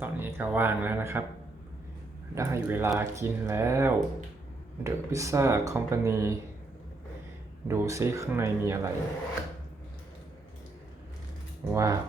ตอนนี้ก็ว่างแล้วนะครับ ได้เวลากินแล้ว The Pizza Company ดูซิข้างในมีอะไร ว้าว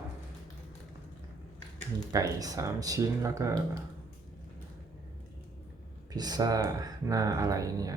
มีไก่สามชิ้นแล้วก็ พิซซ่าหน้าอะไรเนี่ย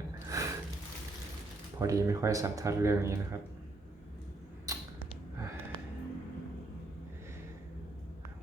พอดีไม่ค่อยสันทัดเรื่องนี้นะครับ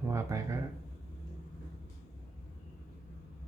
ว่าไปก็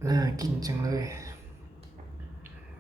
น่ากินจังเลย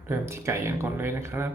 เริ่มที่ไก่กันก่อนเลยนะครับ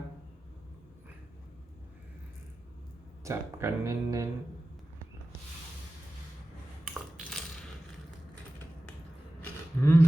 จับกันเน้นๆอืม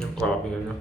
ยังกรอบอยู่เลยเนาะ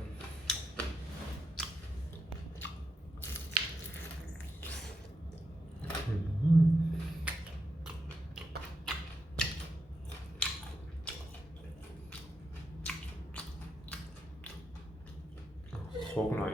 คกหน่อย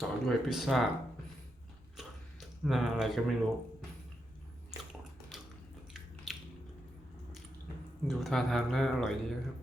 ต่อด้วยพิซซ่าหน้าอะไรก็ไม่รู้ ดูท่าทางน่าอร่อยดีนะครับ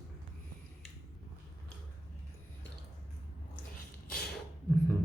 อื้อหือ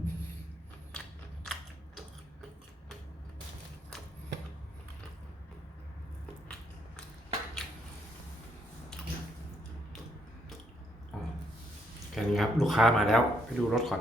อ๋อ แค่นี้ครับ ลูกค้ามาแล้ว ไปดูรถก่อน